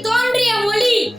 தோன்றிய மொழி.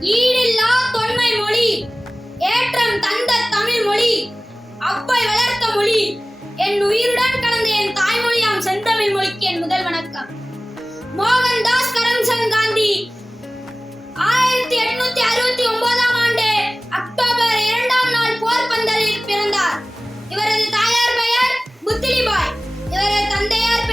ஈடில்லா தொன்மை மொழி. ஏற்றம் தந்த தமிழ் மொழி. அப்பை வளர்த்த மொழி. என் உயிருடன் கலந்த என் தாய்மொழியாம் செந்தமிழ் மொழிக்கு என் முதல் வணக்கம்.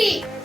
நன்றி